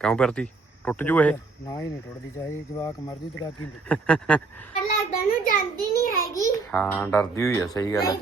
ਕਿਉਂ ਫਿਰਦੀ? ਟੁੱਟ ਜੂ ਇਹ? ਨਾ ਹੀ ਨਹੀਂ ਟੁੱਟਦੀ ਚਾਹੀ ਜਵਾਕ ਮਰਦੀ ਤੜਾਕੀ ਲੱਗਦਾ ਨੂੰ ਜਾਂਦੀ ਨਹੀਂ ਹੈਗੀ। ਹਾਂ ਡਰਦੀ ਹੋਈ ਆ ਸਹੀ ਗੱਲ ਹੈ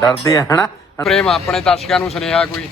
ਡਰਦੀ ਆ ਹਨਾ? ਪ੍ਰੇਮ ਆਪਣੇ ਦਰਸ਼ਕਾਂ ਨੂੰ ਸੁਨੇਹਾ ਕੋਈ।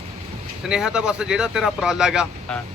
ਸਨੇਹਾ ਤਾਂ ਬਸ ਜਿਹੜਾ ਤੇਰਾ ਉਪਰਾਲਾ ਹੈਗਾ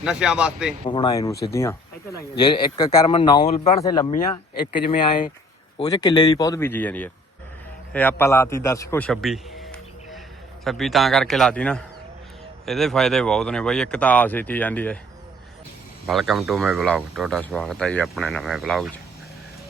ਨਸ਼ਿਆਂ ਵਾਸਤੇ। ਹੁਣ ਆਏ ਨੂੰ ਸਿੱਧੀਆਂ। ਜੇ ਇੱਕ ਕਰਮ ਨੌ ਬਣ ਸੇ ਲੰਮੀਆਂ ਇੱਕ ਜਿਵੇਂ ਆਏ ਉਹ ਚ ਕਿੱਲੇ ਦੀ ਪੌਦ ਬੀਜੀ ਜਾਂਦੀ ਹੈ ਇਹ ਆਪਾਂ ਲਾਤੀ ਦਰਸ਼ਕੋ 26 26 ਤਾਂ ਕਰਕੇ ਲਾਤੀ ਨਾ। ਇਹਦੇ ਫਾਇਦੇ ਬਹੁਤ ਨੇ ਬਾਈ ਇੱਕ ਤਾਂ ਆ ਛੇਤੀ ਜਾਂਦੀ ਹੈ। ਵੈਲਕਮ ਟੂ ਮਾਈ ਵਲੌਗ ਤੁਹਾਡਾ ਸਵਾਗਤ ਹੈ ਜੀ ਆਪਣੇ ਨਵੇਂ ਵਲੌਗ 'ਚ।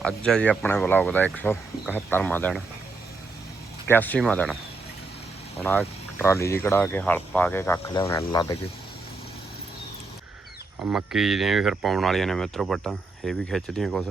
ਅੱਜ ਹੈ ਜੀ ਆਪਣੇ ਵਲੌਗ ਦਾ 171ਵਾਂ ਦਿਨ 81ਵਾਂ ਦਿਨ। ਹੁਣ ਆ ਟਰਾਲੀ ਜੀ ਕਢਾ ਕੇ, ਹਲ ਪਾ ਕੇ, ਕੱਖ ਲਿਆਉਣੇ, ਲੱਦ ਕੇ। ਆ ਮੱਕੀ ਦੀਆਂ ਵੀ ਫਿਰ ਪਾਉਣ ਵਾਲੀਆਂ ਨੇ ਮਿੱਤਰੋ ਪੱਟਾਂ ਇਹ ਵੀ ਖਿੱਚਦੀਆਂ ਕੁਛ।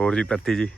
ਹੋਰ ਜੀ ਪੱਤੀ ਜੀ?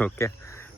ਓਕੇ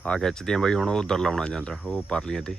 ਆ ਖਿੱਚਦੀਆਂ ਬਈ, ਹੁਣ ਉਧਰ ਲਾਉਣਾ ਜਾਂਦਾ ਉਹ ਪਰਲੀਆਂ ਤੇ।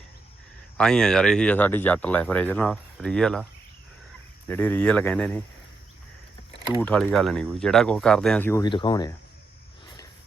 ਆਈ ਆ ਯਾਰ, ਇਹੀ ਆ ਸਾਡੀ ਜੱਟ ਲਾਈਫ ਨਾਲ ਰੀਅਲ ਆ। ਜਿਹੜੀ ਰੀਅਲ ਕਹਿੰਦੇ ਨੇ। ਝੂਠ ਵਾਲੀ ਗੱਲ ਨਹੀਂ ਕੋਈ। ਜਿਹੜਾ ਕੁਝ ਕਰਦੇ ਆ ਅਸੀਂ ਉਹੀ ਦਿਖਾਉਣੇ ਆ।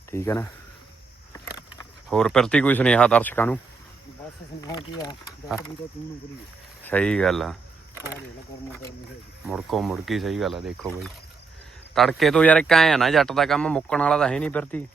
ਠੀਕ ਹੈ ਨਾ? ਹੋਰ ਪ੍ਰਤੀ ਕੋਈ ਸੁਨੇਹਾ ਦਰਸ਼ਕਾਂ ਨੂੰ? ਬਸ ਸੁਣਾ ਕੀ ਆ ਦੱਸ ਵੀ ਤਾਂ ਤੂੰ ਨੂੰ ਬੁਰੀ ਸਹੀ ਗੱਲ ਆ। ਮੁੜਕੋ ਮੁੜਕੀ ਸਹੀ ਗੱਲ ਆ ਦੇਖੋ ਬਈ। ਤੜਕੇ ਤੋਂ ਯਾਰ ਇੱਕ ਐ ਆ ਨਾ ਜੱਟ ਦਾ ਕੰਮ ਮੁੱਕਣ ਵਾਲਾ ਤਾਂ ਹੈ ਨਹੀਂ ਫਿਰਤੀ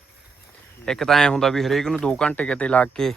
ਇੱਕ ਤਾਂ ਐ ਹੁੰਦਾ ਵੀ ਹਰੇਕ ਨੂੰ 2 ਘੰਟੇ ਕਿਤੇ ਲਾ ਕੇ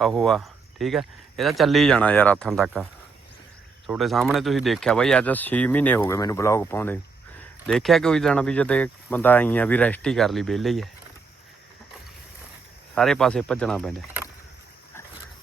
ਉਹ ਆ ਠੀਕ ਹੈ ਇਹਦਾ ਚੱਲੀ ਜਾਣਾ ਯਾਰ ਆਥਣ ਤੱਕ। ਤੁਹਾਡੇ ਸਾਹਮਣੇ ਤੁਸੀਂ ਦੇਖਿਆ ਬਾਈ ਅੱਜ 6 ਮਹੀਨੇ ਹੋ ਗਏ ਮੈਨੂੰ ਬਲੌਗ ਪਾਉਂਦੇ। ਦੇਖਿਆ ਕੋਈ ਦਿਨ ਵੀ ਜਦੇ ਬੰਦਾ ਆਈ ਆ ਵੀ ਰੈਸਟ ਹੀ ਕਰ ਲਈ ਵਿਹਲੇ ਹੀ ਐ ਸਾਰੇ ਪਾਸੇ ਭੱਜਣਾ ਪੈਂਦਾ।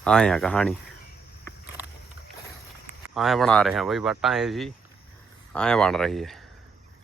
ਆਏ ਆ ਕਹਾਣੀ। ਆਏ ਬਣਾ ਰਹੇ ਆ ਬਈ ਵਾਟਾਂ ਇਹ ਜੀ ਐਂ ਬਣ ਰਹੀ ਹੈ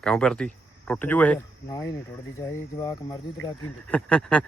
ਕਿਉਂ ਫਿਰਦੀ? ਟੁੱਟ ਜੂ ਇਹ? ਨਾ ਹੀ ਨਹੀਂ ਟੁੱਟਦੀ ਚਾਹੀ ਜਵਾਕ ਮਰਦੀ ਤੜਾਕੀ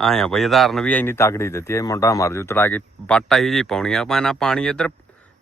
ਆਏ ਆ ਬਈ ਉਦਾਹਰਨ ਵੀ ਇੰਨੀ ਤਗੜੀ ਦਿੱਤੀ ਇਹ ਮੁੰਡਾ ਮਰ ਜੂ ਤੜਾ ਕੇ ਵੱਟ ਆਹੀ ਜੀ ਪਾਉਣੀ ਆ ਨਾ ਪਾਣੀ ਇੱਧਰ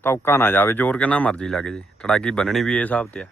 ਤੌਕਾ ਨਾ ਜਾਵੇ ਜ਼ੋਰ ਕਿੰਨਾ ਮਰਜ਼ੀ ਲੱਗ ਜੇ। ਤੜਾਕੀ ਬੰਨਣੀ ਵੀ ਇਹ ਹਿਸਾਬ ਤੇ ਆ।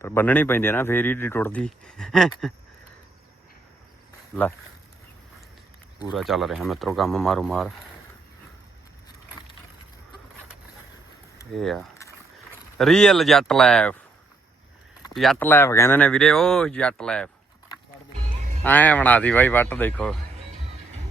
ਪਰ ਬੰਨਣੀ ਪੈਂਦੀ ਆ ਨਾ, ਫੇਰ ਹੀ ਟੁੱਟਦੀ। ਲੈ, ਪੂਰਾ ਚੱਲ ਰਿਹਾ ਮਿੱਤਰੋ, ਕੰਮ ਮਾਰੋ ਮਾਰ। ਇਹ ਆ ਰੀਅਲ ਜੱਟ ਲਾਈਫ ਜੱਟ ਲਾਈਫ ਕਹਿੰਦੇ ਨੇ ਵੀਰੇ, ਉਹ ਜੱਟ ਲਾਈਫ ਐਂ ਬਣਾਦੀ ਬਾਈ, ਵੱਟ ਦੇਖੋ।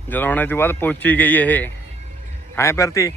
ਜਦੋਂ ਹੁਣ ਇਹ ਤੋਂ ਬਾਅਦ ਪੋਚੀ ਗਈ ਇਹ। ਐਂ ਪਰਤੀ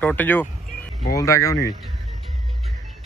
ਟੁੱਟ ਜੂ। ਬੋਲਦਾ ਕਿਉਂ ਨਹੀਂ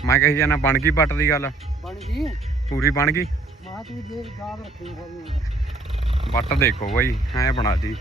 ਮੈਂ ਕਹੀ ਜਾਣਾ ਬਣ ਗਈ ਪੱਟ ਦੀ ਗੱਲ। ਬਣ ਗਈ? ਪੂਰੀ ਬਣ ਗਈ? ਮਾਂ ਤੂੰ ਜੇ ਯਾਦ ਰੱਖੀ ਸਾਰੀ ਵੱਟ ਦੇਖੋ ਬਾਈ ਐਂ ਬਣਾਦੀ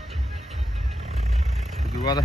ਤੋਂ ਬਾਅਦ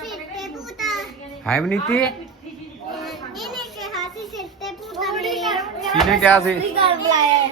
ਸਿੱਟੇ ਪੂਤਾ ਹੈ ਬਨੀਤੀ ਇਹਨੇ ਕਿਹਾ ਸੀ ਸਿੱਟੇ ਪੂਤਾ ਮਿਲਿਆ ਕਿਹਨੇ ਕਿਹਾ ਸੀ? ਗੱਲ ਬੁਲਾਇਆ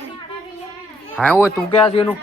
ਹੈ। ਓਏ ਤੂੰ ਕਿਹਾ ਸੀ ਉਹਨੂੰ?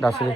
ਦੱਸ ਦੇ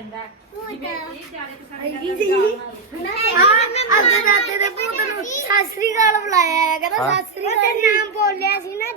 ਹਾਂ ਅੱਗੇ ਦਾਦੇ ਦੇ ਪੁੱਤ ਨੂੰ ਸਤਿ ਸ੍ਰੀ ਅਕਾਲ ਬੁਲਾਇਆ ਹੈ ਕਹਿੰਦਾ ਹਾਂ। ਸਤਿ ਸ੍ਰੀ ਅਕਾਲ ਨਾਮ ਬੋਲਿਆ ਸੀ ਨਾ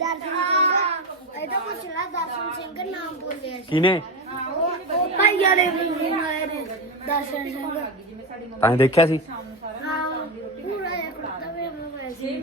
ਦਰਸ਼ਨ ਸਿੰਘ। ਇਹ ਤਾਂ ਪੁੱਛ ਲੈ ਦਰਸ਼ਨ ਸਿੰਘ ਨਾਮ ਬੋਲਿਆ ਸੀ। ਕਿਹਨੇ? ਉਹ ਭਾਈ ਵਾਲੇ ਵੀ ਆਏ ਨੇ ਦਰਸ਼ਨ ਸਿੰਘ। ਤਾਂ ਦੇਖਿਆ ਸੀ। ਹਾਂ ਪੂਰਾ ਇਹ ਕੁੜਤਾ ਵੀ ਮੈਂ ਵੈਸੇ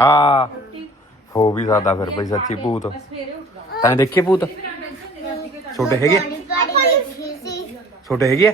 ਆ ਹੋ ਵੀ ਸਕਦਾ ਫਿਰ ਬਈ ਸੱਚੀ ਭੂਤ। ਤਾਂ ਦੇਖੇ ਭੂਤ। ਛੋਟੇ ਹੈਗੇ? ਆ? ਸੀ ਛੋਟੇ ਹੈਗੇ ਆ?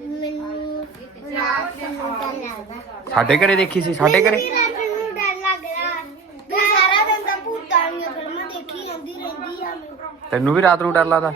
ਮੈਨੂੰ ਰਾਤ ਨੂੰ ਡਰ ਲੱਗਦਾ ਸਾਡੇ ਘਰੇ ਦੇਖੀ ਸੀ ਸਾਡੇ ਘਰੇ? ਮੈਨੂੰ ਰਾਤ ਨੂੰ ਡਰ ਲੱਗਦਾ ਮੈਂ ਸਾਰਾ ਦਿਨ ਤਾਂ ਭੂਤਾਂ ਦੀਆਂ ਫਿਲਮਾਂ ਦੇਖੀ ਜਾਂਦੀ ਰਹਿੰਦੀ ਆ ਮੈਂ। ਤੈਨੂੰ ਵੀ ਰਾਤ ਨੂੰ ਡਰ ਲੱਗਦਾ?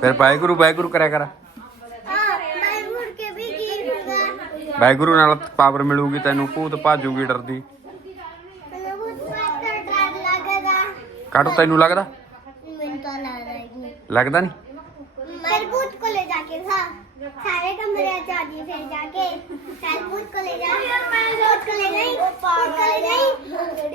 ਫਿਰ ਵਾਹਿਗੁਰੂ ਵਾਹਿਗੁਰੂ ਕਰਿਆ ਕਰ। ਹਾਂ ਮੈਂ ਮੁੜ ਕੇ ਵੀ ਕੀ ਹੁੰਦਾ। ਵਾਹਿਗੁਰੂ ਨਾਲ ਪਾਵਰ ਮਿਲੂਗੀ ਤੈਨੂੰ ਭੂਤ ਭਾਜੂਗੀ ਡਰਦੀ। ਮੈਨੂੰ ਬਹੁਤ ਡਰ ਲੱਗਦਾ। ਕਾਟੋ ਤੈਨੂੰ ਲੱਗਦਾ? ਮੈਨੂੰ ਤਾਂ ਲੱਗਦਾ ਹੀ ਨਹੀਂ ਲੱਗਦਾ ਨਹੀਂ?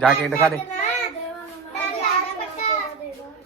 ਜਾ ਕੇ ਦਿਖਾ ਦੇ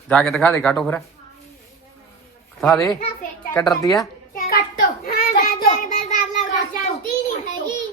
ਜਾ ਕੇ ਦਿਖਾ ਦੇ ਕਾਟੋ ਫਿਰ ਦਿਖਾ ਦੇ ਕਿ ਡਰਦੀ ਆ ਕੱਟੋ ਹਾਂ ਡਰ ਲੱਗਦਾ ਡਰ ਲੱਗਦਾ ਜਾਂਦੀ ਨਹੀਂ ਹੈਗੀ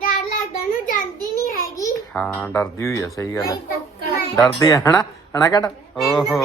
ਡਰ ਲੱਗਦਾ ਨੂੰ ਜਾਂਦੀ ਨਹੀਂ ਹੈਗੀ ਹਾਂ ਡਰਦੀ ਹੋਈ ਆ ਸਹੀ ਗੱਲ ਆ। ਡਰ ਡਰਦੀ ਆ ਹਨਾ ਹਨਾ ਕਾਟ ਓਹੋ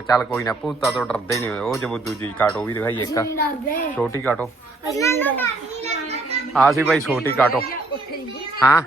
ਲੱਗਦਾ ਓਹੋ ਚੱਲ ਕੋਈ ਨਾ ਭੂਤਾਂ ਤੋਂ ਡਰਦੇ ਨਹੀਂ ਉਹ ਜਬ ਦੂਜੀ ਕਾਟੋ ਵੀ ਦਿਖਾਈ ਇੱਕ। ਡਰਦੇ। ਛੋਟੀ ਕਾਟੋ। ਅਸੀਂ ਨਹੀਂ ਡਰਦੇ। ਆ ਸੀ ਬਾਈ ਛੋਟੀ ਕਾਟੋ। ਹਾਂ।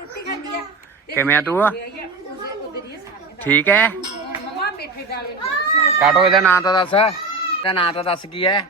ਕਿਵੇਂ ਆ ਤੂੰ? ਠੀਕ ਹੈ? ਕਾਟੋ ਇਹਦਾ ਨਾਂ ਤਾਂ ਦੱਸ। ਇਹਦਾ ਨਾਂ ਤਾਂ ਦੱਸ ਕੀ ਹੈ?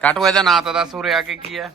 ਕਾਟੋ ਇਹਦਾ ਨਾਂ ਤਾਂ ਦੱਸ ਉਰੇ ਆ ਕੇ ਕੀ ਹੈ?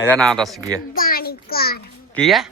ਇਹਦਾ ਨਾਂ ਦੱਸ ਕੀ ਹੈ? ਬਾਣੀਕਾਰ। ਕੀ ਹੈ?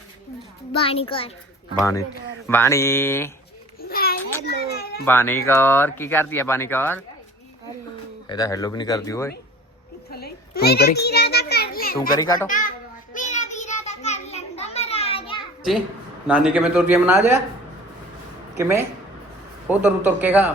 ਬਾਣੀਕਾਰ। ਬਾਣੀ। ਬਾਣੀ। ਹੈਲੋ ਬਾਣੀ ਕੌਰ ਕੀ ਕਰਦੀ ਹੈ ਬਾਣੀ ਕੌਰ ਇਹਦਾ ਹੈਲੋ ਵੀ ਨਹੀਂ ਕਰਦੀ ਓਏ ਤੂੰ ਮੇਰਾ ਕਰੀ ਵੀਰਾ ਤਾਂ ਕਰ ਲੈਂਦਾ ਤੂੰ ਕਰੀ ਕਾਟੋ ਮੇਰਾ ਵੀਰਾ ਤਾਂ ਕਰ ਲੈਂਦਾ ਮੈਂ ਰਾਜਾ ਜੀ ਨਾਨੀ ਕਿਵੇਂ ਤੁਰਦੀ ਹੈ ਮਨਾ ਜਾ ਕਿਵੇਂ ਉਧਰ ਨੂੰ ਤੁਰ ਕੇ ਖਾ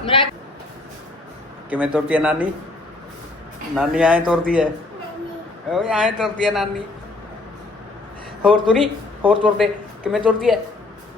ਕਿਵੇਂ ਤੁਰਦੀ ਹੈ ਨਾਨੀ ਨਾਨੀ ਐਂ ਤੁਰਦੀ ਹੈ ਓਏ ਐਂ ਤੁਰਦੀ ਹੈ ਨਾਨੀ ਹੋਰ ਤੁਰੀ ਹੋਰ ਤੁਰਦੇ ਕਿਵੇਂ ਤੁਰਦੀ ਹੈ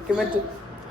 ਕਿਵੇਂ ਤੁ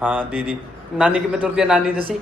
ਹਾਂ ਦੀਦੀ ਨਾਨੀ ਕਿਵੇਂ ਤੁਰਦੀ ਹੈ ਨਾਨੀ ਦੱਸੀ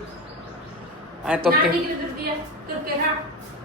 ਐਂ ਤੁਰ ਨਾਨੀ ਕੇ ਕਿਵੇਂ ਤੁਰਦੀ ਹੈ ਤੁਰ ਕੇ ਖਾ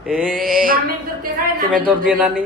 ਏ ਮਾਮੇ ਵੀ ਤੁਰ ਕੇ ਖਾ ਕਿਵੇਂ ਤੁਰਦੀ ਹੈ ਨਾਨੀ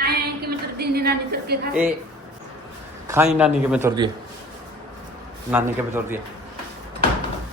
ਐ ਕਿਵੇਂ ਤੁਰਦੀ ਨੇ ਨਾਨੀ ਤੁਰ ਕੇ ਖਾ ਇਹ ਖਾਈ ਨਾਨੀ ਕਿਵੇਂ ਤੁਰਦੀ ਹੈ ਨਾਨੀ ਕਿਵੇਂ ਤੁਰਦੀ ਹੈ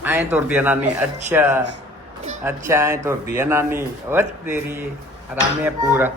ਐਂ ਤੁਰਦੀ ਹੈ ਨਾਨੀ ਅੱਛਾ ਅੱਛਾ ਐਂ ਤੁਰਦੀ ਹੈ ਨਾਨੀ ਓ ਤੇਰੀ ਆਰਾਮੇ ਹੈ ਪੂਰਾ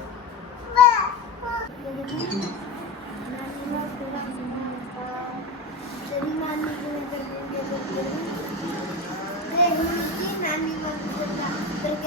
ਤੇਰੀ ਨਾਨੀ ਕਿਵੇਂ ਕਰਦੀ ਹੈ ਨਾਨੀ ਮੰਗਦਾ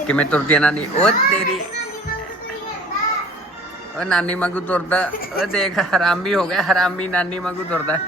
ਕਿਵੇਂ ਤੁਰਦੀ ਹੈ ਨਾਨੀ ਓ ਤੇਰੀ ਨਾਨੀ ਮੰਗਦਾ ਓ ਨਾਨੀ ਵਾਂਗੂ ਤੁਰਦਾ ਓ ਦੇਖ ਹਰਾਮੀ ਹੋ ਗਿਆ ਹਰਾਮੀ ਨਾਨੀ ਵਾਂਗੂ ਤੁਰਦਾ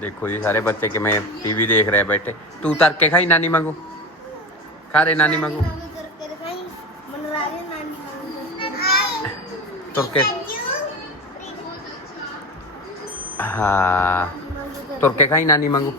ਦੇਖੋ ਜੀ ਸਾਰੇ ਬੱਚੇ ਕਿਵੇਂ ਟੀਵੀ ਦੇਖ ਰਹੇ ਬੈਠੇ ਤੂੰ ਤਰ ਕੇ ਖਾਈ ਨਾਨੀ ਵਾਂਗੂ ਖਾ ਰੇ ਨਾਨੀ ਵਾਂਗੂ ਨਾਨੀ ਤੁਰ ਕੇ ਦਿਖਾਈ ਮਨਰਾਜ ਨਾਨੀ ਮੰਗਦਾ ਤੁਰ ਕੇ ਹਾਂ ਤੁਰ ਕੇ ਖਾਈ ਨਾਨੀ ਵਾਂਗੂ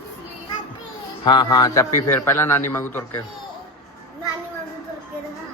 ਹਾਂ ਹਾਂ ਚੱਪੀ ਫੇਰ ਪਹਿਲਾਂ ਨਾਨੀ ਵਾਂਗੂ ਤੁਰ ਕੇ। ਨਾਨੀ ਮੰਗੂ ਤੁਰ ਕੇ ਦਿਖਾ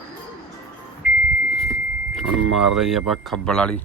ਹੁਣ ਮਾਰਦੇ ਜੀ ਆਪਾਂ ਖੱਬਲ ਵਾਲੀ।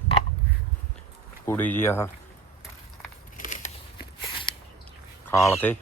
ਕੁੜੀ ਜੀ ਆਹ। ਖਾਲ ਤੇ।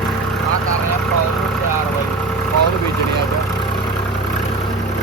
ਆ ਕਰ ਰਿਹਾ ਪੌਦ ਨੂੰ ਤਿਆਰ ਬਾਈ ਪੌਦ ਬੀਜਣੇ ਅੱਜ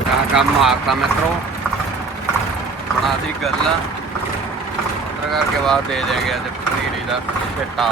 ਆ ਕੰਮ ਮਾਰਤਾ ਮਿੱਤਰੋ। ਬਣਾ ਦੀ ਗੱਲ। ਅੰਦਰ ਕਰਕੇ ਬਾਅਦ ਦੇ ਦੇਗੇ ਅੱਜ ਪਨੀਰੀ ਦਾ ਛਿੱਟਾ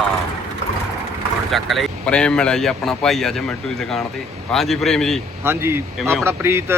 ਹੁਣ ਚੱਕ ਲਈ। ਪ੍ਰੇਮ ਮਿਲਿਆ ਜੀ ਆਪਣਾ ਭਾਈ ਅੱਜ ਮਿੰਟੂ ਦੀ ਦੁਕਾਨ ਤੇ। ਹਾਂਜੀ ਪ੍ਰੇਮ ਜੀ। ਹਾਂਜੀ ਕਿਵੇਂ ਹੋ? ਆਪਣਾ ਪ੍ਰੀਤ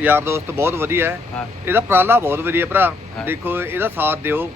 ਯਾਰ ਦੋਸਤ ਬਹੁਤ ਵਧੀਆ ਹੈ। ਹਾਂ। ਇਹਦਾ ਪ੍ਰਾਲਾ ਬਹੁਤ ਵਧੀਆ ਭਰਾ। ਹਾਂ। ਦੇਖੋ ਇਹਦਾ ਸਾਥ ਦਿਓ।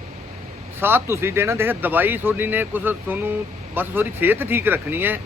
ਸਾਥ ਤੁਸੀਂ ਦੇਣਾ ਦੇਖ ਦਵਾਈ ਤੁਹਾਡੀ ਨੇ ਕੁਝ ਤੁਹਾਨੂੰ ਬਸ ਤੁਹਾਡੀ ਸਿਹਤ ਠੀਕ ਰੱਖਣੀ ਹੈ।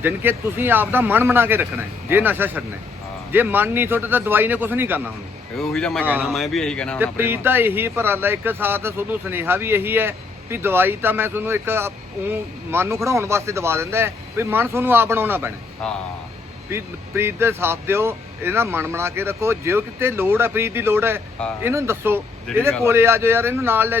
ਜਾਣੀ ਕਿ ਤੁਸੀਂ ਆਪ ਦਾ ਮਨ ਬਣਾ ਕੇ ਰੱਖਣਾ ਹੈ ਜੇ ਨਸ਼ਾ ਛੱਡਣਾ ਹਾਂ। ਜੇ ਮਨ ਨਹੀਂ ਤੁਹਾਡਾ ਤਾਂ ਦਵਾਈ ਨੇ ਕੁਝ ਨਹੀਂ ਕਰਨਾ ਹੁਣ ਇਹ ਉਹੀ ਤਾਂ ਮੈਂ ਕਹਿਣਾ। ਮੈਂ ਵੀ ਇਹੀ ਕਹਿਣਾ ਤੇ ਪ੍ਰੀਤ ਦਾ ਇਹੀ ਉਪਰਾਲਾ ਇੱਕ ਸਾਥ ਤੁਹਾਨੂੰ ਸੁਨੇਹਾ ਵੀ ਇਹੀ ਹੈ ਵੀ ਦਵਾਈ ਤਾਂ ਮੈਂ ਤੁਹਾਨੂੰ ਇੱਕ ਉਹ ਮਨ ਨੂੰ ਖੜਾਉਣ ਵਾਸਤੇ ਦਵਾ ਦਿੰਦਾ ਹੈ ਵੀ ਮਨ ਤੁਹਾਨੂੰ ਆਪ ਬਣਾਉਣਾ ਪੈਣਾ ਹੈ। ਹਾਂ ਵੀ ਪ੍ਰੀਤ ਦੇ ਸਾਥ ਦਿਓ ਇਹਦਾ ਮਨ ਬਣਾ ਕੇ ਰੱਖੋ। ਜੇ ਕਿਤੇ ਲੋੜ ਹੈ ਪ੍ਰੀਤ ਦੀ ਲੋੜ ਹੈ ਹਾਂ। ਇਹਨੂੰ ਦੱਸੋ। ਜਿਹੜੀ ਇਹਦੇ ਗੱਲ ਕੋਲੇ ਆ। ਜਾਓ ਯਾਰ ਇਹਨੂੰ ਨਾਲ ਲੈ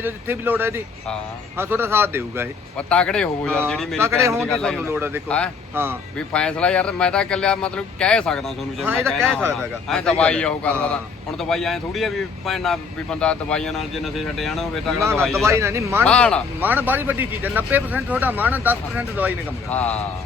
ਜਾਓ ਜਿੱਥੇ ਵੀ ਲੋੜ ਹੈ ਇਹਦੀ। ਹਾਂ। ਹਾਂ ਤੁਹਾਡਾ ਸਾਥ ਦੇਊਗਾ ਇਹ। ਉਹ ਤਕੜੇ ਹੋਵੋ ਯਾਰ ਜਿਹੜੀ ਮੇਰੀ ਤਕੜੇ ਹੋਣ ਦੀ ਤੁਹਾਨੂੰ ਲੋੜ ਹੈ ਦੇਖੋ। ਹੈਂ? ਹਾਂ। ਵੀ ਫੈਸਲਾ ਯਾਰ ਮੈਂ ਤਾਂ ਇਕੱਲਿਆ ਮਤਲਬ ਕਹਿ ਸਕਦਾ ਤੁਹਾਨੂੰ ਜੇ ਹਾਂ, ਇਹ ਤਾਂ ਕਹਿ ਸਕਦਾ। ਐਂ ਹਾਂ, ਸਹੀ ਦਵਾਈ ਗੱਲ ਹੈ। ਉਹ ਕਰਦਾ ਤਾਂ। ਹੁਣ ਦਵਾਈ ਐ ਥੋੜੀ ਆ ਵੀ ਭੈਣਾ ਵੀ ਬੰਦਾ ਦਵਾਈਆਂ ਨਾਲ ਜੇ ਨਸ਼ੇ ਛੱਡ ਜਾਣਾ ਹੋਵੇ ਤਾਂ ਨਾ ਨਾ ਦਵਾਈ ਦਵਾਈ ਨਾਲ ਨਹੀਂ ਮਨ ਮਨ। ਮਨ ਬੜੀ ਵੱਡੀ ਚੀਜ਼ ਹੈ 90% ਤੁਹਾਡਾ ਮਨ 10% ਦਵਾਈ ਨੇ ਕੰਮ ਕਰਨਾ। ਹਾਂ।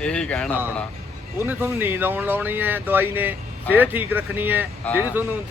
ਇਹੀ ਕਹਿਣਾ ਹਾਂ। ਆਪਣਾ। ਉਹਨੇ ਤੁਹਾਨੂੰ ਨੀਂਦ ਆਉਣ ਲਾਉਣੀ ਹੈ ਦਵਾਈ ਨੇ ਸਿਹਤ ਠੀਕ ਰੱਖਣੀ ਹੈ। ਜਿਹੜੀ ਤੁਹਾਨੂੰ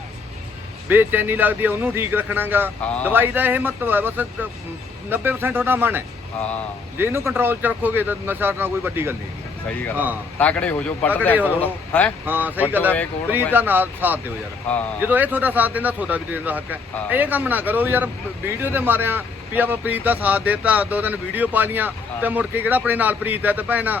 ਬੇਚੈਨੀ ਲੱਗਦੀ ਹੈ ਉਹਨੂੰ ਠੀਕ ਰੱਖਣਾਗਾ। ਦਵਾਈ ਦਾ ਇਹ ਮਹੱਤਵ ਹੈ ਬਸ 90% ਤੁਹਾਡਾ ਮਨ ਹੈ। ਹਾਂ। ਜੇ ਇਹਨੂੰ ਕੰਟਰੋਲ 'ਚ ਰੱਖੋਗੇ ਤਾਂ ਨਸ਼ਾ ਛੱਡਣਾ ਕੋਈ ਵੱਡੀ ਗੱਲ ਨਹੀਂ। ਸਹੀ ਗੱਲ ਹਾਂ। ਤਕੜੇ ਹੋ ਜਾਓ ਤਕੜੇ ਹੋ। ਕੋਲ। ਹੈ? ਹਾਂ ਸਹੀ ਗੱਲ ਹੈ ਪ੍ਰੀਤ ਦਾ ਨਾਲ ਸਾਥ ਦਿਓ ਯਾਰ। ਹਾਂ। ਜਦੋਂ ਇਹ ਤੁਹਾਡਾ ਸਾਥ ਦਿੰਦਾ ਤੁਹਾਡਾ ਵੀ ਦੇਣ ਦਾ ਹੱਕ ਹੈ। ਇਹ ਕੰਮ ਨਾ ਕਰੋ ਯਾਰ ਵੀਡੀਓ ਤੇ ਮਾਰਿਆ ਵੀ ਆਪਾਂ ਪ੍ਰੀਤ ਦਾ ਸਾਥ ਦੇਤਾ ਦੋ ਦਿਨ ਵੀਡੀਓ ਪਾ ਲੀਆਂ ਤੇ ਮੁੜ ਕੇ ਕਿਹੜਾ ਆਪਣੇ ਨਾਲ ਪ੍ਰੀਤ ਹੈ ਤੇ ਭੈਣਾ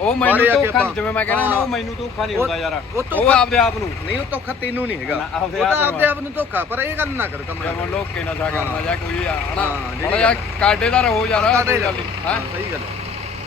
ਉਹ ਮੈਨੂੰ ਬਾਹਰੇ ਆ ਕੇ ਧੋਖਾ ਆਪਾਂ- ਜਿਵੇਂ ਮੈਂ ਕਹਿੰਦਾ ਨਾ ਉਹ। ਮੈਨੂੰ ਧੋਖਾ ਨਹੀਂ ਉਹ- ਹੁੰਦਾ ਯਾਰ। ਉਹ ਉਹ ਧੋਖਾ- ਆਪਦੇ ਆਪ ਨੂੰ। ਨਹੀਂ ਉਹ ਧੋਖਾ ਤੈਨੂੰ ਨਹੀਂ ਹੈਗਾ। ਨਾ, ਆਪਦੇ ਉਹ ਤਾਂ ਆਪ ਨੂੰ ਆਪਦੇ ਆਪ ਨੂੰ ਧੋਖਾ ਪਰ ਇਹ ਗੱਲ ਨਾ ਕਰ ਕੰਮ ਨਾ ਜਿਵੇਂ। ਲੋਕ ਕੇ ਨਸ਼ਾ ਕਰਨਾ ਜਾਂ ਕੋਈ ਆ ਹਨਾ? ਹਾਂ, ਜਿਹੜੀ ਥੋੜਾ ਜਿਹਾ ਗੱਲ- ਕਾਡੇ ਦਾ ਰਹੋ ਯਾਰ ਕੋਈ ਗੱਲ ਨੀ, ਹਾਂ ਹੈਂ? ਸਹੀ ਗੱਲ ਹੈ।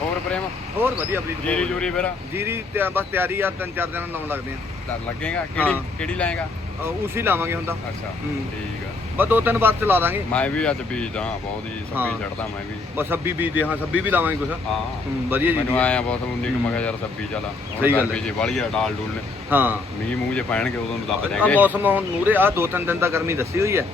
ਹੋਰ ਪ੍ਰੇਮ? ਹੋਰ ਵਧੀਆ ਪ੍ਰੀਤ ਜੀਰੀ ਜੂਰੀ ਫਿਰ? ਜੀਰੀ ਤੇ ਬਸ ਤਿਆਰੀ ਆ ਤਿੰਨ ਚਾਰ ਦਿਨ ਲਾਉਣ ਲੱਗਦੇ ਆ। ਡਰ ਲੱਗੇਗਾ? ਕਿਹੜੀ ਹਾਂ। ਕਿਹੜੀ ਲਾਏਗਾ? ਅਹ ਉਸੀ ਲਾਵਾਂਗੇ ਹੁੰਦਾ ਅੱਛਾ ਹੂੰ। ਠੀਕ ਆ। ਬਸ ਦੋ ਤਿੰਨ ਬਾਅਦ ਚਲਾ ਦਾਂਗੇ। ਮੈਂ ਵੀ ਅੱਜ ਬੀਜਦਾ ਬਹੁਤ ਹੀ ਹਾਂ। ਸੱਬੀ ਛੱਡਦਾ ਮੈਂ ਵੀ। ਬਸ ਸੱਬੀ ਵੀ ਦੇ ਹਾਂ ਸੱਬੀ ਵੀ ਲਾਵਾਂਗੇ ਕੁਛ। ਹਾਂ। ਹੂੰ, ਵਧੀਆ ਜੀ ਮੈਨੂੰ ਆਇਆ ਬਹੁਤ ਉਨੀ ਕੁ ਮੈਂ ਕਿਹਾ ਯਾਰ ਸੱਬੀ ਚੱਲ ਸਹੀ ਗੱਲ ਹੈ। ਜੇ ਵਾਲੀ ਆ ਡਾਲ ਡੂਲ ਨੇ। ਹਾਂ। ਮੀਂਹ ਮੂੰਹ ਜੇ ਪੈਣਗੇ ਉਦੋਂ ਨੂੰ ਦੱਬ ਆ ਮੌਸਮ ਹੁਣ ਮੂਰੇ ਆ ਦੋ ਤਿੰਨ ਦਿਨ ਤਾਂ ਗਰਮੀ ਦੱਸੀ ਹੋਈ ਹੈ।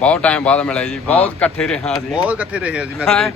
ਬਹੁਤ ਟਾਈਮ ਬਾਅਦ ਮਿਲਿਆ ਜੀ ਬਹੁਤ ਇਕੱਠੇ ਰਿਹਾ ਸੀ ਬਹੁਤ ਇਕੱਠੇ ਰਹੇ ਅਸੀਂ ਮੈਂ ਤਾਂ ਹੈਂ?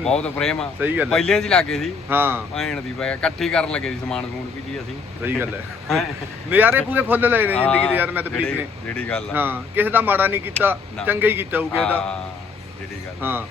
ਬਹੁਤ ਪ੍ਰੇਮ ਆ। ਸਹੀ ਗੱਲ ਹੈ। ਪਹਿਲੇ ਜੀ ਲੱਗੇ ਸੀ। ਹਾਂ। ਭੈਣ ਦੀ ਬੈ ਇਕੱਠੀ ਕਰਨ ਲੱਗੇ ਸੀ ਸਮਾਨ ਸਮੂਨ ਵੀ ਜੀ ਅਸੀਂ। ਸਹੀ ਗੱਲ ਹੈ? ਨਜ਼ਾਰੇ ਪੂਰੇ ਫੁੱਲ ਲਏ ਨੇ ਜ਼ਿੰਦਗੀ ਦੇ ਯਾਰ ਮੈਂ ਤੇ ਪ੍ਰੀਤ ਨੇ। ਜਿਹੜੀ ਗੱਲ ਆ। ਹਾਂ ਕਿਸੇ ਦਾ ਮਾੜਾ ਨਹੀਂ ਕੀਤਾ। ਚੰਗਾ ਹੀ ਕੀਤਾ ਹੋਊ ਕਿਸੇ ਦਾ ਹਾਂ, ਜਿਹੜੀ ਗੱਲ ਹਾਂ।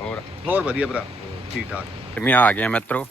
ਹੋਰ? ਹੋਰ ਵਧੀਆ ਭਰਾ। ਠੀਕ ਠਾਕ। ਤੇ ਮੈਂ ਆ ਗਿਆ ਮਿੱਤਰੋ।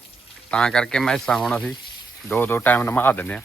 ਤਾਂ ਕਰਕੇ ਮੈਂ ਹਿੱਸਾ ਹੁਣ ਅਸੀਂ ਦੋ ਦੋ ਟਾਈਮ ਨਮਾ ਦਿੰਨੇ ਆ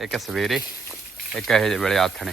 ਇੱਕ ਸਵੇਰੇ ਇੱਕ ਇਹੋ ਵੇਲੇ ਆਥਣੇ।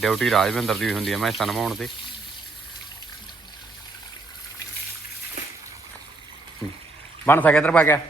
ਡਿਊਟੀ ਰਾਜਵਿੰਦਰ ਦੀ ਹੁੰਦੀ ਹੈ ਮੈਂ ਹਿੱਸਾ ਨਮਾਉਣ ਤੇ। ਮਨਸਾ ਕਿੱਧਰ ਪਾ ਗਿਆ?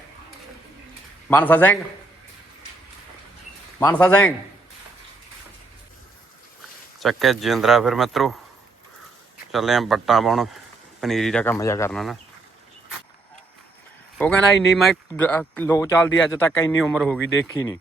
ਮਨਸਾ ਸਿੰਘ? ਮਨਸਾ ਸਿੰਘ? ਚੱਕੇ ਜਿੰਦਰਾ ਫਿਰ ਮਿੱਤਰੋ। ਚੱਲੇ ਆ ਬੱਟਾ ਪਾਉਣ। ਪਨੀਰੀ ਦਾ ਕੰਮ ਜਾ ਕਰਨਾ ਨਾ। ਉਹ ਕਹਿੰਦਾ ਇੰਨੀ ਮੈਂ ਲੋ ਚੱਲਦੀ ਅੱਜ ਤੱਕ ਇੰਨੀ ਉਮਰ ਹੋ ਗਈ ਦੇਖੀ ਨਹੀਂ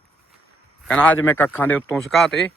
ਕਹਿੰਦਾ ਅੱਜ ਮੈਂ ਕੱਖਾਂ ਦੇ ਉੱਤੋਂ ਸੁਕਾਤੇ।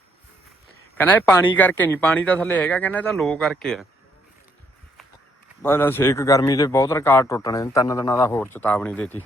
ਕਹਿੰਦਾ ਇਹ ਪਾਣੀ ਕਰਕੇ ਨਹੀਂ ਪਾਣੀ ਤਾਂ ਥੱਲੇ ਹੈਗਾ ਕਹਿੰਦਾ ਇਹ ਤਾਂ ਲੋ ਕਰਕੇ ਆ। ਬਸ ਸੇਕ ਗਰਮੀ ਦੇ ਬਹੁਤ ਰਿਕਾਰਡ ਟੁੱਟਣੇ ਨੇ, ਤਿੰਨ ਦਿਨਾਂ ਦਾ ਹੋਰ ਚੇਤਾਵਨੀ ਦੇਤੀ।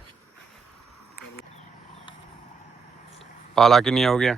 ਪਾਲਾ ਕਿੰਨੀਆਂ ਹੋ ਗਿਆ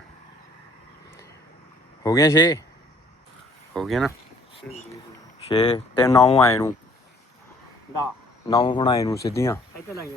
ਹੋ ਗਿਆ 6 ਹੋ ਗਿਆ ਨਾ? 6 ਤੇ 9 ਆਏ ਨੂੰ। ਦਾ 9 ਹੁਣ ਆਏ ਨੂੰ ਸਿੱਧੀਆਂ।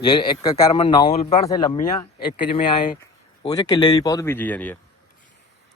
ਜੇ ਇੱਕ ਕਰਮ 9 ਬਣ ਸੇ ਲੰਮੀਆਂ ਇੱਕ ਜਿਵੇਂ ਆਏ ਉਹ ਚ ਕਿੱਲੇ ਦੀ ਪੌਦ ਬੀਜੀ ਜਾਂਦੀ ਹੈ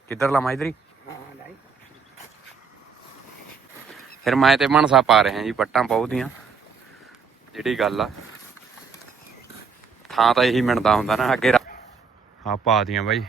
ਕਿੱਧਰ ਲਾਵਾਂ ਇਧਰ ਹਾਂ ਲਾਈ ਫਿਰ ਮੈਂ ਤੇ ਮਨਸਾ ਪਾ ਰਹੇ ਹਾਂ ਜੀ ਪੱਟਾਂ ਪੌਦੀਆਂ ਜਿਹੜੀ ਗੱਲ ਆ ਥਾਂ ਤਾਂ ਇਹੀ ਮਿਣਦਾ ਹੁੰਦਾ ਨਾ ਅੱਗੇ ਆ ਪਾਤੀਆਂ ਬਾਈ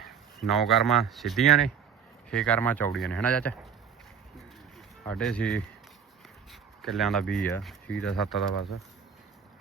ਨੌ ਕਰਮਾਂ ਸਿੱਧੀਆਂ ਨੇ 6 ਕਰਮਾਂ ਚੌੜੀਆਂ ਨੇ ਹਨਾ ਚਾਚਾ? ਸਾਡੇ ਸੀ ਕਿੱਲਿਆਂ ਦਾ 20 ਆ 6 ਦਾ 7 ਦਾ ਬਸ।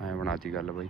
ਐਂ ਬਣਾਤੀ ਗੱਲ ਬਾਈ।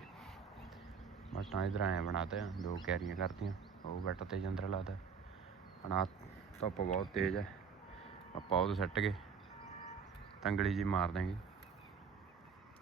ਬਟਾਂ ਇਧਰ ਐਂ ਬਣਾਤੇ ਆ, ਦੋ ਕੈਰੀਆਂ ਕਰਤੀਆਂ ਉਹ ਬੈਟ ਤੇ ਜੰਦਰ ਲਾਦਾ ਹਣਾ ਧੁੱਪ ਬਹੁਤ ਤੇਜ਼ ਹੈ ਆਪਾਂ ਉਹ ਸੱਟ ਗਏ। ਤੰਗੜੀ ਜੀ ਮਾਰ ਦਾਂਗੇ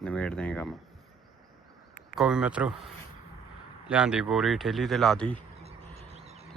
ਨਵੇੜ ਦਾਂਗੇ ਕੰਮ। ਕੋਈ ਮਿੱਤਰੋ, ਲਿਆਂਦੀ ਬੋਰੀ, ਠੇਲੀ ਤੇ ਲਾਦੀ।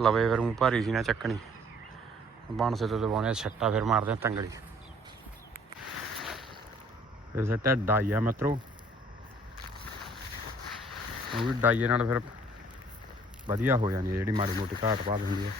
ਲਵੇ ਫਿਰ ਊਂ ਭਾਰੀ ਸੀ ਨਾ ਚੱਕਣੀ। ਬਾਣਸੇ ਤੋਂ ਦਬਾਉਣੇ ਛੱਟਾ ਫਿਰ ਮਾਰਦੇ ਆ ਤੰਗੜੀ। ਫਿਰ ਸੱਟਾ ਡਾਈਆ ਮਿੱਤਰੋ। ਉਹ ਵੀ ਡਾਈਏ ਨਾਲ ਫਿਰ ਵਧੀਆ ਹੋ ਜਾਂਦੀ ਹੈ ਜਿਹੜੀ ਮਾੜੀ ਮੋਟੀ ਘਾਟ ਪਾ ਦਿੰਦੀ ਹੈ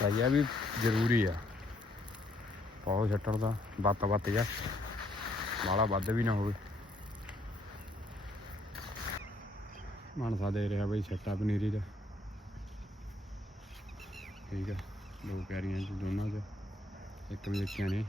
ਡਾਈਆ ਵੀ ਜ਼ਰੂਰੀ ਆ। ਪਾਓ ਛੱਟਣ ਦਾ ਬੱਤ ਬੱਤ ਜਾ। ਮਾਲਾ ਵੱਧ ਵੀ ਨਾ ਹੋਵੇ। ਮਨਸਾ ਦੇ ਰਿਹਾ ਬਈ, ਛੱਟਾ ਪਨੀਰੀ ਦਾ। ਠੀਕ ਆ, ਦੋ ਪਿਆਰੀਆਂ ਚ ਦੋਨਾਂ ਚ। ਇੱਕ ਵੀ ਦੇਖਿਆ ਨੇ।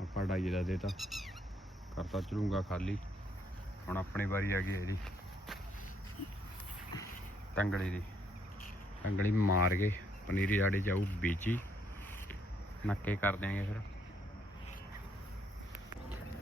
ਆਪਾਂ ਡਾਈ ਦਾ ਦੇਤਾ। ਕਰਤਾ ਚਲੂੰਗਾ ਖਾਲੀ। ਹੁਣ ਆਪਣੀ ਵਾਰੀ ਆ ਗਈ ਇਹਦੀ। ਤੰਗੜੀ ਦੀ। ਤੰਗੜੀ ਮਾਰ ਕੇ ਪਨੀਰੀ ਸਾਡੀ ਜਾਊ ਬੀਜੀ। ਨੱਕੇ ਕਰ ਦਿਆਂਗੇ ਫਿਰ।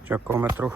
ਚੱਕੋ ਮਿੱਤਰੋ,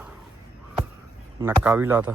ਨੱਕਾ ਵੀ ਲਾਤਾ।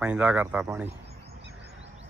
ਪੈਂਦਾ ਕਰਤਾ ਪਾਣੀ।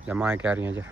ਜਮਾ ਕਿਆਰੀਆਂ 'ਚ।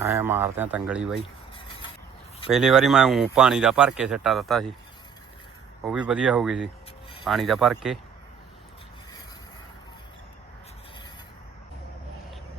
ਆਇਆ ਮਾਰਦੇ ਆ ਤੰਗਲੀ ਬਾਈ। ਪਹਿਲੀ ਵਾਰੀ ਮੈਂ ਊਂ ਪਾਣੀ ਦਾ ਭਰ ਕੇ ਸਿੱਟਾ ਦਿੱਤਾ ਸੀ। ਉਹ ਵੀ ਵਧੀਆ ਹੋ ਗਈ ਸੀ, ਪਾਣੀ ਦਾ ਭਰ ਕੇ।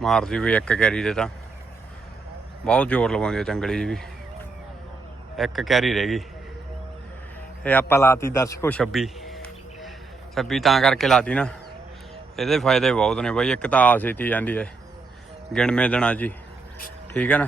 ਮਾਰਦੀ ਵੀ ਇੱਕ ਕੈਰੀ ਦੇ ਤਾਂ। ਬਹੁਤ ਜ਼ੋਰ ਲਵਾਉਂਦੀ ਹੈ ਤੰਗਲੀ ਦੀ ਵੀ। ਇੱਕ ਕੈਰੀ ਰਹਿ ਗਈ। ਇਹ ਆਪਾਂ ਲਾਤੀ ਦਰਸ਼ਕੋ 26 26 ਤਾਂ ਕਰਕੇ ਲਾਤੀ ਨਾ। ਇਹਦੇ ਫਾਇਦੇ ਬਹੁਤ ਨੇ ਬਾਈ, ਇੱਕ ਤਾਂ ਆਸ ਛੇਤੀ ਜਾਂਦੀ ਹੈ। ਗਿਣਵੇਂ ਦਿਨਾਂ 'ਚ ਹੀ। ਠੀਕ ਹੈ ਨਾ?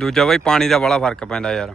ਦੂਜਾ ਬਾਈ, ਪਾਣੀ ਦਾ ਬੜਾ ਫ਼ਰਕ ਪੈਂਦਾ ਯਾਰ।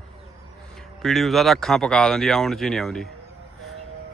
ਪੀੜੀ ਉਹਦਾ ਤਾਂ ਅੱਖਾਂ ਪਕਾ ਦਿੰਦੀ ਆਉਣ 'ਚ ਹੀ ਨਹੀਂ ਆਉਂਦੀ।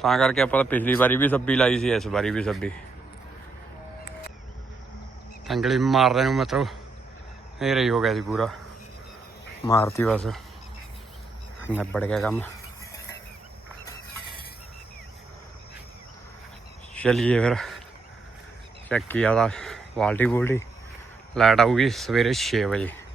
ਤਾਂ ਕਰਕੇ ਆਪਾਂ ਪਿਛਲੀ ਵਾਰੀ ਵੀ ਸੱਬੀ ਲਾਈ ਸੀ, ਇਸ ਵਾਰੀ ਵੀ ਸੱਬੀ। ਤੰਗਲੀ ਮਾਰਦੇ ਨੂੰ ਮਤਲਬ ਇਹ ਹੀ ਹੋ ਗਿਆ ਸੀ ਪੂਰਾ। ਮਾਰਤੀ ਬਸ। ਨੱਬੜ ਗਿਆ ਕੰਮ। ਚਲਿਏ ਫਿਰ। ਚੱਕੀ ਆਦਾ, ਬਾਲਟੀ ਬੁਲਟੀ। ਲਾਈਟ ਆਊਗੀ ਸਵੇਰੇ 6 ਵਜੇ।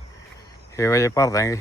6 ਵਜੇ ਭਰ ਦਾਂਗੇ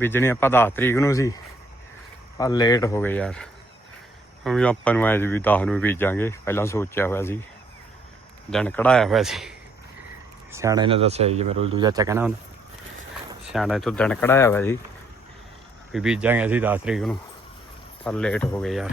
ਬੀਜਣੀ ਆਪਾਂ 10 ਤਰੀਕ ਨੂੰ ਸੀ। ਆ ਲੇਟ ਹੋ ਗਏ ਯਾਰ। ਹੁਣ ਆਪਾਂ ਨੂੰ ਐ ਸੀ ਵੀ 10 ਨੂੰ ਬੀਜਾਂਗੇ। ਪਹਿਲਾਂ ਸੋਚਿਆ ਹੋਇਆ ਸੀ। ਦਿਨ ਕਢਾਇਆ ਹੋਇਆ ਸੀ। ਸਿਆਣੇ ਨੇ ਦੱਸਿਆ ਜੀ ਮੇਰੇ ਦੂਜਾ ਚੱਕਾ ਨਾ ਹੁਣ। ਸਿਆਣੇ ਤੋਂ ਦਿਨ ਕਢਾਇਆ ਹੋਇਆ ਸੀ। ਵੀ ਬੀਜਾਂਗੇ ਅਸੀਂ 10 ਤਰੀਕ ਨੂੰ। ਪਰ ਲੇਟ ਹੋ ਗਏ ਯਾਰ।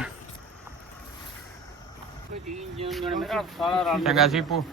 ਚੰਗਾ ਸੀ ਪੂ।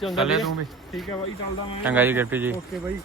ਚੱਲੇ ਤੂੰ ਵੀ। ਠੀਕ ਹੈ ਬਾਈ ਚੱਲਦਾ ਮੈਂ। ਚੰਗਾ ਜੀ ਕਿਰਪੀ ਜੀ। Okay bye.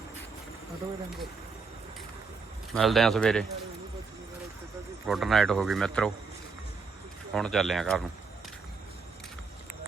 ਮਿਲਦੇ ਆ ਸਵੇਰੇ। ਗੁੱਡ ਨਾਈਟ ਹੋ ਗਈ ਮਿੱਤਰੋ। ਹੁਣ ਚੱਲੇ ਆ ਘਰ ਨੂੰ।